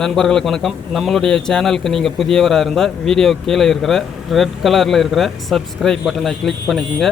நண்பர்களுக்கு வணக்கம். நம்மளுடைய சேனலுக்கு நீங்கள் புதியவராக இருந்தால் வீடியோ கீழே இருக்கிற ரெட் கலரில் இருக்கிற சப்ஸ்கிரைப் பட்டனை கிளிக் பண்ணிக்கோங்க.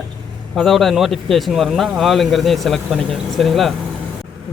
அதோட நோட்டிஃபிகேஷன் வரணும்னா ஆளுங்கிறதையும் செலக்ட் பண்ணிக்க சரிங்களா?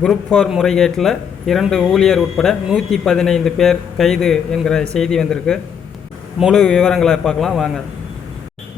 குரூப் ஃபோர் முறைகேட்டில் இரண்டு ஊழியர் உட்பட நூற்றி பதினைந்து பேர் கைது என்கிற செய்தி வந்திருக்கு. முழு விவரங்களை பார்க்கலாம் வாங்க.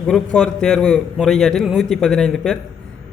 குரூப் ஃபோர் தேர்வு முறைகேட்டில் நூற்றி பதினைந்து பேர்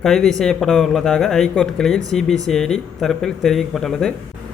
கைது செய்யப்பட உள்ளதாக ஹைகோர்ட் கிளையில் சிபிசிஐடி தரப்பில் தெரிவிக்கப்பட்டுள்ளது.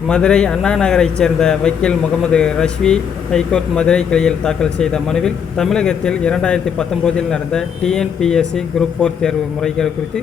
மதுரை அண்ணா நகரைச் சேர்ந்த வக்கீல் முகமது ரஷ்வி ஹைகோர்ட் மதுரை கிளையில் தாக்கல் செய்த மனுவில் தமிழகத்தில் இரண்டாயிரத்தி பத்தொம்போதில் நடந்த டிஎன்பிஎஸ்சி குரூப் ஃபோர் தேர்வு முறைகள் குறித்து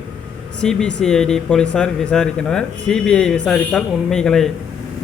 சிபிசிஐடி போலீசார் விசாரிக்கின்றனர். சிபிஐ விசாரித்தால் உண்மைகளை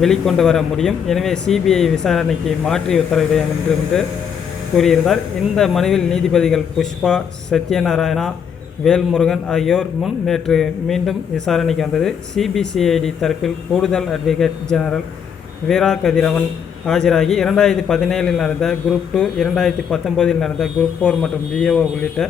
வெளிக்கொண்டு வர முடியும். எனவே சிபிஐ விசாரணைக்கு மாற்றி உத்தரவிட வேண்டும் என்று கூறியிருந்தார். இந்த மனுவில் நீதிபதிகள் புஷ்பா சத்யநாராயணா வேல்முருகன் ஆகியோர் முன் நேற்று மீண்டும் விசாரணைக்கு வந்தது. சிபிசிஐடி தரப்பில் கூடுதல் அட்வொகேட் ஜெனரல் வீரா கதிரவன் ஆஜராகி இரண்டாயிரத்தி பதினேழில் நடந்த குரூப் டூ இரண்டாயிரத்தி பத்தொம்போதில் நடந்த குரூப் ஃபோர் மற்றும் பிஓ உள்ளிட்ட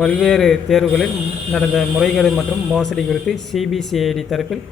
பல்வேறு தேர்வுகளில் நடந்த முறைகேடு மற்றும் மோசடி குறித்து சிபிசிஐடி தரப்பில்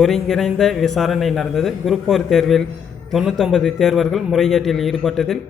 ஒருங்கிணைந்த விசாரணை நடந்தது. குரூப் ஃபோர் தேர்வில் தொண்ணூத்தொன்பது தேர்வர்கள் முறைகேட்டில் ஈடுபட்டதில்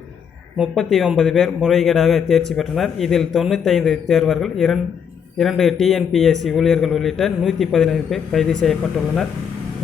முப்பத்தி ஒன்பது பேர் முறைகேடாக தேர்ச்சி பெற்றனர். இதில் தொண்ணூத்தைந்து தேர்வர்கள் இரண் இரண்டு டிஎன்பிஎஸ்சி ஊழியர்கள் உள்ளிட்ட நூற்றி பதினைந்து பேர் கைது செய்யப்பட்டுள்ளனர்.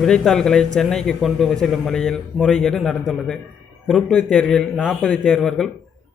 விடைத்தாள்களை சென்னைக்கு கொண்டு செல்லும் வழியில் முறைகேடு நடந்துள்ளது. குரூப் டூ தேர்வில் நாற்பது தேர்வர்கள்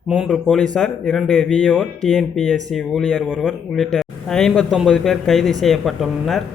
மூன்று போலீசார் இரண்டு விஓ டிஎன்பிஎஸ்சி ஊழியர் ஒருவர் உள்ளிட்ட ஐம்பத்தொன்பது பேர் கைது செய்யப்பட்டுள்ளனர்.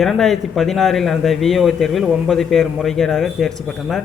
இரண்டாயிரத்தி பதினாறில் நடந்த விஓ தேர்வில் ஒன்பது பேர் முறைகேடாக தேர்ச்சி பெற்றனர்.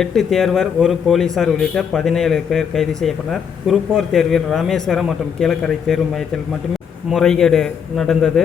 எட்டு தேர்வர் ஒரு போலீசார் உள்ளிட்ட பதினேழு பேர் கைது செய்யப்பட்டனர். குரூப் தேர்வில் ராமேஸ்வரம் மற்றும் கீழக்கரை தேர்வு மையத்தில் மட்டுமே முறைகேடு நடந்தது.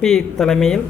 பி தலைமையில்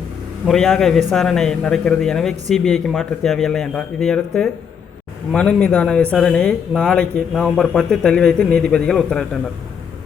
முறையாக விசாரணை நடக்கிறது எனவே சிபிஐக்கு மாற்ற தேவையில்லை என்றார். இதையடுத்து மனு மீதான விசாரணையை நாளைக்கு நவம்பர் பத்து தள்ளி வைத்து நீதிபதிகள் உத்தரவிட்டனர்.